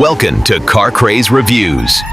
Welcome to Car Craze Reviews.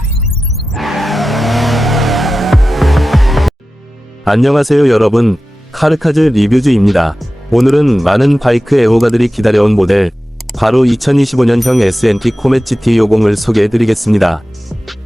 안녕하세요 여러분 카르카즈 리뷰즈입니다. 오늘은 많은 바이크 애호가들이 기다려온 모델 바로 2025년형 S&T 코멧 GT50을 소개해드리겠습니다.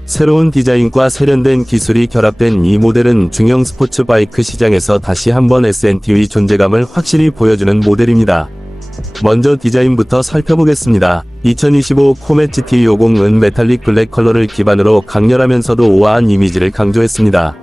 새로운 디자인과 세련된 기술이 결합된 이 모델은 중형 스포츠 바이크 시장에서 다시 한번 S&T의 존재감을 확실히 보여주는 모델입니다. 먼저 디자인부터 살펴보겠습니다. 2025 코멧 GT50은 메탈릭 블랙 컬러를 기반으로 강렬하면서도 우아한 이미지를 강조했습니다.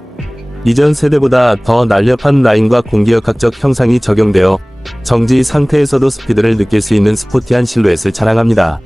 이전 세대보다 더 날렵한 라인과 공기역학적 형상이 적용되어 정지 상태에서도 스피드를 느낄 수 있는 스포티한 실루엣을 자랑합니다.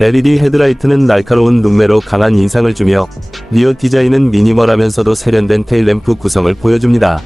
LED 헤드라이트는 날카로운 눈매로 강한 인상을 주며 리어 디자인은 미니멀하면서도 세련된 테일램프 구성을 보여줍니다.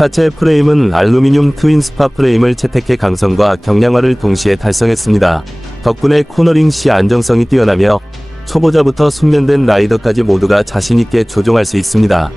차체 프레임은 알루미늄 트윈 스파 프레임을 채택해 강성과 경량화를 동시에 달성했습니다. 덕분에 코너링 시 안정성이 뛰어나며 초보자부터 숙련된 라이더까지 모두가 자신있게 조종할 수 있습니다.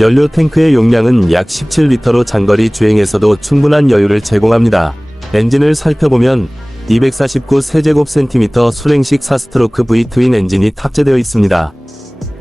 연료 탱크의 용량은 약 17리터로 장거리 주행에서도 충분한 여유를 제공합니다. 엔진을 살펴보면 249 세제곱센티미터 수랭식 4스트로크 V 트윈 엔진이 탑재되어 있습니다.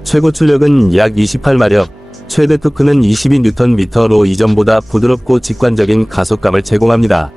최고 출력은 약 28마력, 최대 토크는 22Nm로 이전보다 부드럽고 직관적인 가속감을 제공합니다.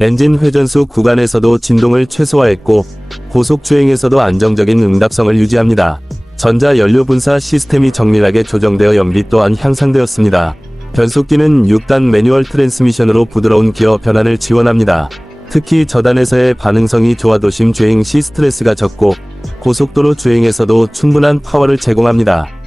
엔진 회전수 구간에서도 진동을 최소화했고 고속 주행에서도 안정적인 응답성을 유지합니다. 전자 연료 분사 시스템이 정밀하게 조정되어 연비 또한 향상되었습니다. 변속기는 6단 매뉴얼 트랜스미션으로 부드러운 기어 변환을 지원합니다. 특히 저단에서의 반응성이 좋아 도심 주행 시 스트레스가 적고 고속도로 주행에서도 충분한 파워를 제공합니다.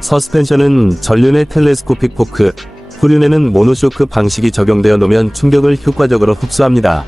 서스펜션은 전륜의 텔레스코픽 포크, 후륜에는 모노쇼크 방식이 적용되어 놓으면 충격을 효과적으로 흡수합니다.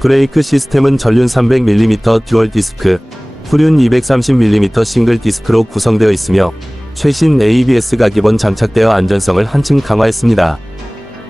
브레이크 시스템은 전륜 300mm 듀얼 디스크, 후륜 230mm 싱글 디스크로 구성되어 있으며 최신 ABS가 기본 장착되어 안전성을 한층 강화했습니다.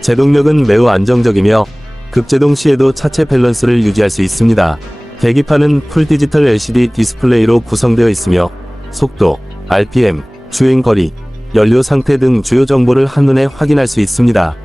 제동력은 매우 안정적이며 급제동 시에도 차체 밸런스를 유지할 수 있습니다. 계기판은 풀 디지털 LCD 디스플레이로 구성되어 있으며 속도, RPM, 주행거리, 연료 상태 등 주요 정보를 한눈에 확인할 수 있습니다.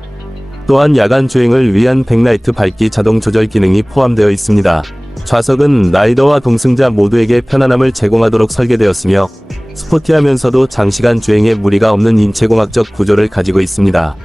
또한 야간 주행을 위한 백라이트 밝기 자동 조절 기능이 포함되어 있습니다. 좌석은 라이더와 동승자 모두에게 편안함을 제공하도록 설계되었으며 스포티하면서도 장시간 주행에 무리가 없는 인체공학적 구조를 가지고 있습니다.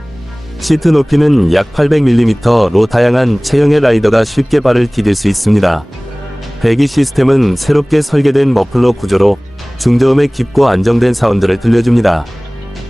시트 높이는 약 800mm로 다양한 체형의 라이더가 쉽게 발을 디딜 수 있습니다. 배기 시스템은 새롭게 설계된 머플러 구조로 중저음의 깊고 안정된 사운드를 들려줍니다.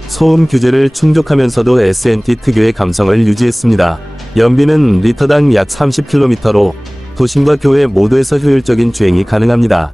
소음 규제를 충족하면서도 S&T 특유의 감성을 유지했습니다. 연비는 리터당 약 30km로 도심과 교외 모두에서 효율적인 주행이 가능합니다.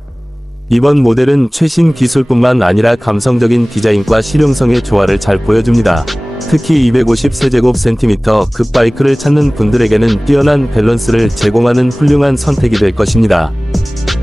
이번 모델은 최신 기술뿐만 아니라 감성적인 디자인과 실용성의 조화를 잘 보여줍니다. 특히 250세제곱센티미터 급 바이크를 찾는 분들에게는 뛰어난 밸런스를 제공하는 훌륭한 선택이 될 것입니다.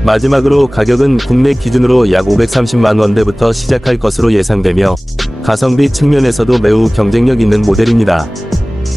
마지막으로 가격은 국내 기준으로 약 530만 원대부터 시작할 것으로 예상되며 가성비 측면에서도 매우 경쟁력 있는 모델입니다.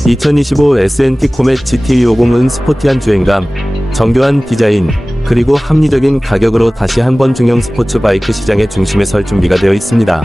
2025 S&T 코멧 GT50은 스포티한 주행감, 정교한 디자인, 그리고 합리적인 가격으로 다시 한번 중형 스포츠 바이크 시장의 중심에 설 준비가 되어 있습니다.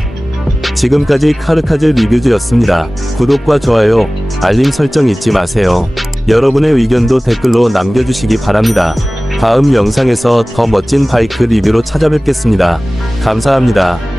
지금까지 카르카즈 리뷰즈였습니다. 구독과 좋아요, 알림 설정 잊지 마세요. 여러분의 의견도 댓글로 남겨주시기 바랍니다. 다음 영상에서 더 멋진 바이크 리뷰로 찾아뵙겠습니다. 감사합니다.